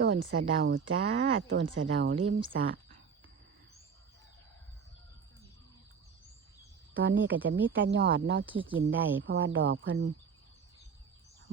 ต้นสะเดาจ้า ต้นสะเดาริมสะ ตอนนี้ก็จะมีแต่ยอดเนอกขี้กินได้ เพราะว่าดอกเพิ่น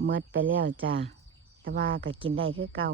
เมดไปแล้วจ้า แต่ว่าก็กินได้คือเก่า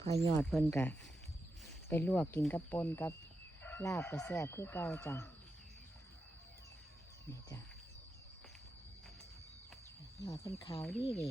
พอยอดเพิ่นก็ไปลวกกินกับปนกับลาบก็แซ่บคือเก่าจ้านี่จ้ายอดเพิ่นขาวดีเดี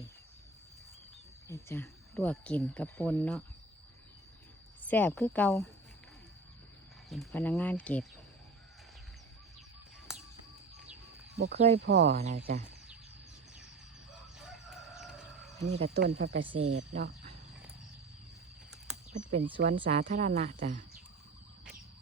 นี่จ้า ลวกกินกับปนเนาะแซ่บคือเกาเป็นพนักงานเก็บบ่เคยพอนะจ้ะนี่ก็ต้นพักเกษตรเนาะมันเป็นสวนสาธารณะจ้ะ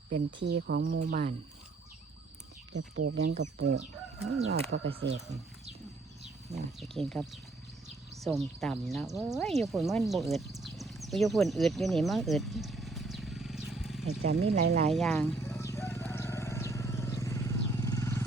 เป็นที่ของหมู่บ้าน จะปลูกยังกับปลูกยอดพักเกษตรนี่อยากจะกินกับ สมต่ำนะเว้ยอยู่ฝนมันบ่อึดอยู่ฝุ่นอึดอยู่นี่มันอึดแต่จะมีหลาย ๆ อย่าง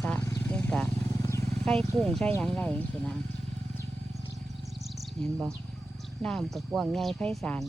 สะเรื่องกะไก่กุ้งใช่ยังไรสินะเห็นบอกน้ำกับกวางใหญ่ไพศาล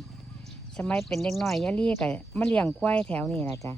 สมัยเป็นเด็กน้อยยะลี่กับมาเลียงควายแถวนี้แหละจ้ะ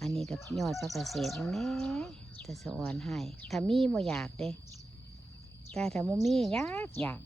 อันนี้กับยอดพระเกษตรตรงนี้จะสะอ่อนให้ถ้ามีบ่อยากเด้ แต่ถ้าบ่มีอยากอยาก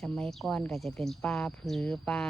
สมัยก่อนก็จะเป็นปลาผือปลา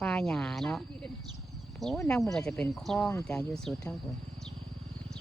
ปลาหยาเนาะโอ้นั่งมันก็จะเป็นคล้องจะอยู่สุดทั้งหมด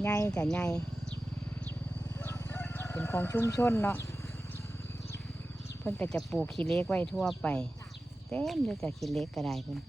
ใหญ่จะใหญ่เป็นของชุ่มชนเนาะเพิ่นก็จะปลูกขี้เล็กไว้ทั่วไป เต็มเลยจะขี้เล็กก็ได้เพิ่น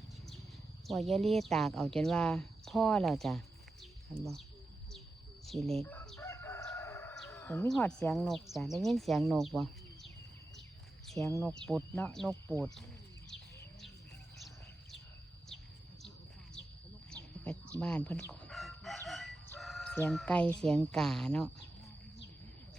ว่าอยเลียตากเอาจนว่าพ่อแล้วจ้ะเห็นบ่ ขี้เหล็กผมมีหอดเสียงนกจ้ะได้ยินเสียงนกบ่เสียงนกปุดเนาะนกปูดไปบ้านเพิ่นเสียงไก่เสียงกาเนาะ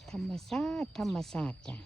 ธรรมศาสตร์ธรรมศาสตร์จ้ะ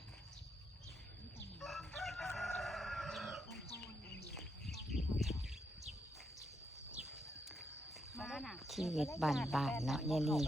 ชีวิตบ้านบ้านๆเนาะยายลี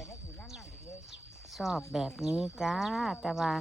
ชอบแบบนี้จ้า แต่ว่า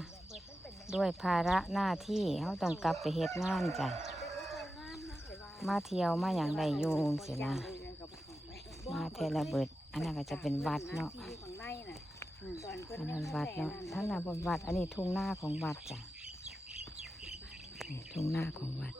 ด้วยภาระหน้าที่เขาต้องกลับไปเฮ็ดงานจ้ะ มาเที่ยวมาอย่างใดอยู่สินะมาเทระเบิด อันนั้นก็จะเป็นวัดเนาะอันนั้นวัดเนาะท่านน่ะบนวัด อันนี้ทุ่งหน้าของวัดจ้ะทุ่งหน้าของวัด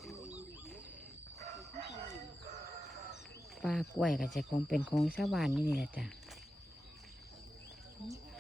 ป้ากล้วยก็จะคงเป็นของชาวบ้านนี่นี่แหละจ้ะ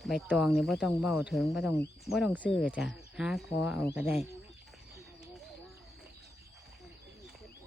ใบตองเนี่ยไ่ต้องเบ้าถึงไ่ต้องไ่ต้องซื้อจ้ะหาคอเอาก็ได้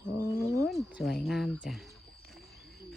โอ้ยสวยงามจ้ะ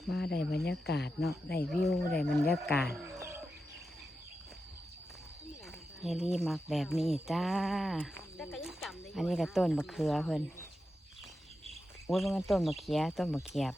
มาได้บรรยากาศเนาะได้วิวได้บรรยากาศเฮลี่มักแบบนี้จ้า อันนี้ก็ต้นมะเขือเพิ่นโอ้ยมันต้นมะเขือต้นมะเขียบ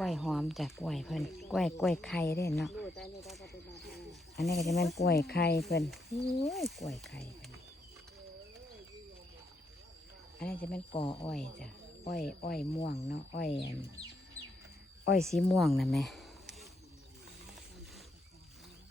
ล้วยหอมจากกล้วยเพิ่นกล้วยกล้วยไข่ด้เนาะอันนี้ก็จะเป็นกล้วยไข่เพิ่นโอ้ยกล้วยไข่เพิ่นอันนี้จะเป็นกออ้อยจ้ะอ้อยอ้อยม่วงเนาะอ้อยอ้อยสีม่วงนะแม่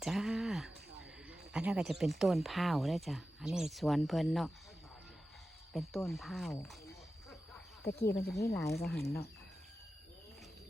จ้าอันนั้ก็จะเป็นต้นเผาวแล้วจ้ะอันนี้สวนเพิ่นเนาะเป็นต้นเผาตะกี้มันจะมีหลายก็หันเนาะ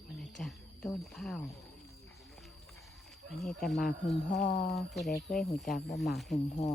อันนั้นจ้ะต้นเผาอันนี้จะมาหุ่มห่อผู้ใดเคยหูจักบ่หมากหุ่มห่อ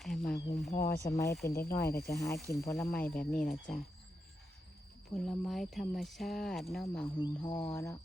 แต่มาหุ่มห่อสมัยเป็นเด็กน้อยก็จะหากินผลไม้แบบนี้แหละจ้ะผลไม้ธรรมชาติเนาะหมาหุ่มห่อเนาะ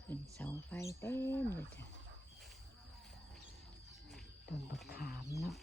ขึ้นเสาไฟเต็มเลยจ้ะต้นบักขามเนาะ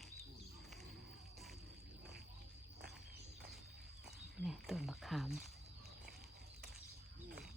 นี่ต้นบัก ขาม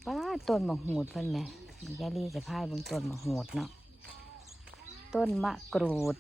ป้าต้นมะหูดเพิ่นไหมยายลีจะพายบนต้นมะหูดเนาะต้นมะกรูด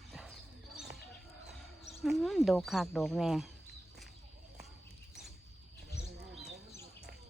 โดกคักโดกแน่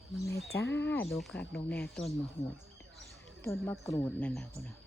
มันไงจ้าโดกคักโดกแน่ต้นมะหูดต้นมะกรูดนั่นแหละคุณอะ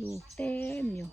ลูกเต็มอยู่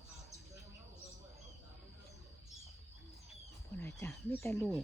คุณอะจ้ะมีแต่ลูก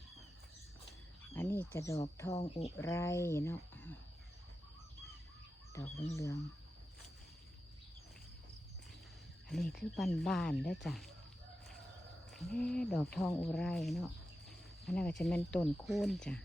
อันนี้จะดอกทองอุไรเนาะ ดอกเหลืองๆอันนี้คือบ้านบานๆเด้จ้ะแม่ดอกทองอุไรเนาะ อันนั้นก็จะเป็นต้นคูนจ้ะ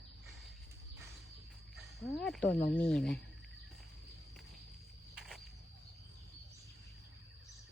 ว้าต้นบางมีไหม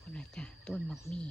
คนละจ้ะต้นบักมี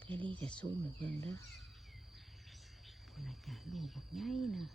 แค่นี้จะซูมให้เบิ่งเด้อ ลูกบักใหญ่เนะ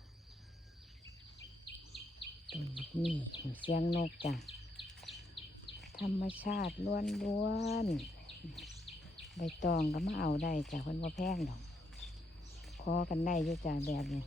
ต้นบักนี่เสียงนกจ้ะธรรมชาติล้วนล้วนใบตองก็มาเอาได้จ้ะคนว่าแพงดอกคอกันได้ยู่จ้ะแบบนี้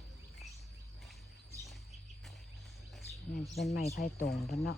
นี่เป็นไม้ไผ่ตรงพันเนาะ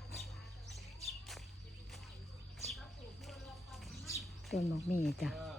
ต้นบักมี่จ้ะ